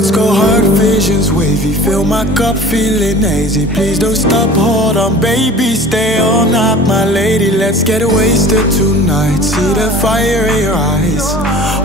let's go hard, visions wavy. Fill my cup feeling hazy. Please don't stop, hold on baby. Stay all night my lady. Let's get wasted tonight. See the fire in your eyes.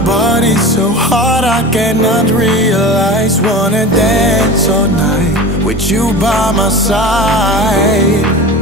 Body so hot I cannot realize. Wanna dance all night With you by my side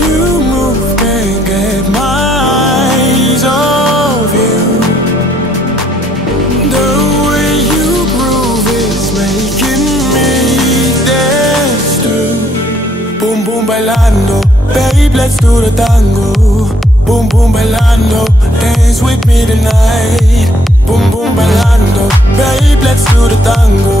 Boom bailando, babe let's do the tango. Boom boom bailando, dance with me tonight. Boom boom bailando, babe let's do the tango.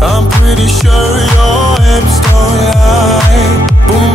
I'm pretty sure your hips don't lie. Boom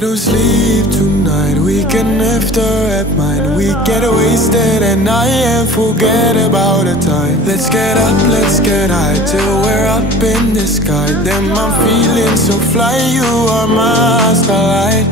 Don't sleep tonight, we can after at mine. We get wasted and I and forget about the time. Let's get up, let's get high till we're up in the sky. Then I'm feeling so fly, you are my starlight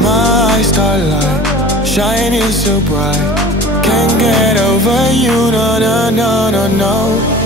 My starlight, shining so bright. Can't get over you, no, no, no, no, no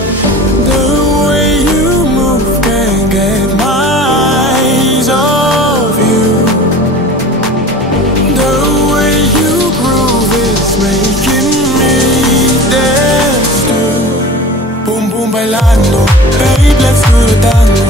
bailando, babe, let's do the tango.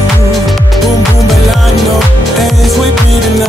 Boom boom bailando, dance with me tonight.